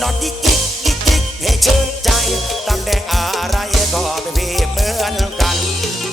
นอนดิกดิกิกดิกให้ชื่นใจ ตั้งแต่อะไรก็เป็นพี่เหมือนกัน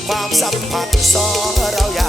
ความสัมพันธ์สองเราอยาก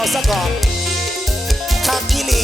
าซะก่อนคักที่หลี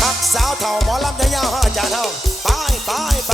คักสาวเท่าหมอลำยาวห้าจาเท่าไปไปไป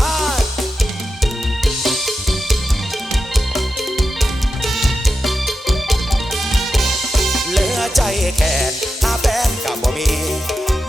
เหลือใจแขนอาแฟนกับบ่มี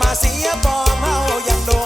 มาเสียปอมเฮายังโดน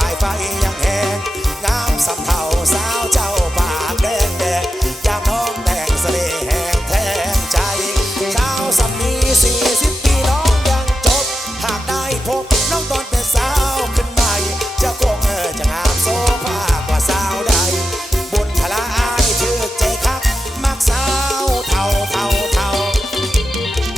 bye bye.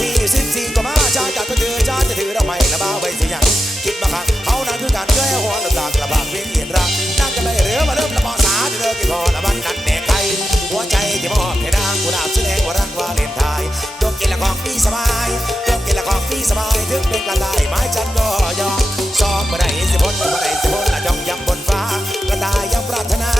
ที่สิบสี่ก็มาชาจัดก็เือชาจะถือเราไม่ระบ้าไว้สิยังคิดมาครับเขานั้นคือการเคยหัวลำลากระบากเวียนเหีนรักนั่งกันเลยเรือมาเริ่มละมอสาเลิกี่พอละบันนั้นแม่ไทยหัวใจที่มอบให้นางกุหลาบแสดงว่ารักว่าเลนไทยดกกินละของพี่สบายดกกินละของพี่สบายถึงเป็นกระลายไม้จันก็ยอมซ้อมมาได้สิพ้นมาได้สิพ้นละจ้องยำบนฟ้ากระตายยังปรารถนา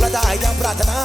กระตายยังปรารถนา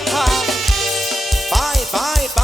นทาง ไปไปไป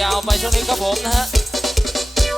ยาวไปช่วงนี้ครับผมนะฮะ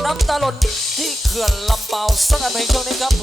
น้ำตาหล่นที่เขื่อนลำเปาสักอันเพลงช่วงนี้ครับผ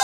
ม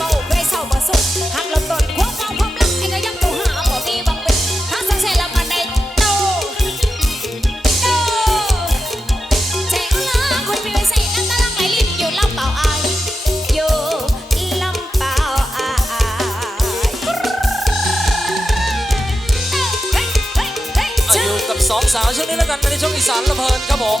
สาวช่วงนี้แล้วกันในช่วงอีสานละเพลินครับผม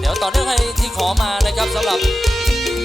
เดี๋ยวต่อเนื่องให้ที่ขอมานะครับสำหรับ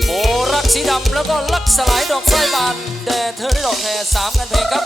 โอรักสีดำแล้วก็ลักสลายดอกไส้บานแต่เธอได้ดอกแห่สามกันเพลงครับ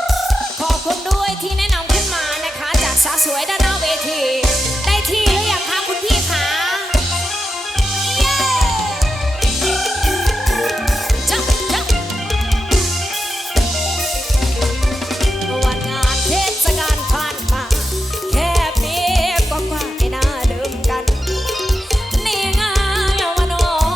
ขอบคุณด้วยที่แนะนำขึ้นมานะคะ จากสาวสวยด้านน้าเวที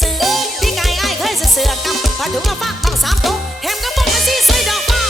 ซื้อพี่ไก่ไอ้เคยซื้อเสือกับผ้าถุงมาฝากต้องสามตัวแถมกระบอกกระซีใส่ดอกฟ้า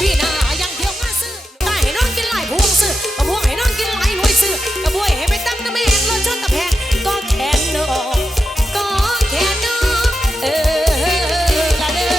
พี่นายังเที่ยวมาซื้อตาให้น้อนกินหลายพวงซื้อกระพวงให้น้อนกินหลายหน่วยซื้อกระบวยให้ไปตั้งน้ำแหงรถชนตะแพงก็แขนเนอะก็แขนเนอะเออละเด้อ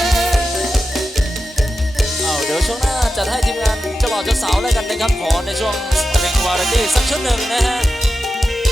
เอาเดี๋ยวช่วงหน้าจัดให้ทีมงานเจ้าบ่าวเจ้าสาวแล้วกันนะครับขอในช่วงสตริงวาไรตี้สักชุดหนึ่งนะฮะ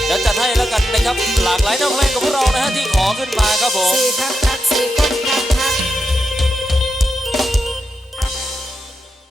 เดี๋ยวจัดให้แล้วกันนะครับ หลากหลายน้องเพลงของพวกเรานะฮะที่ขอขึ้นมาครับผมสี่ทักทัก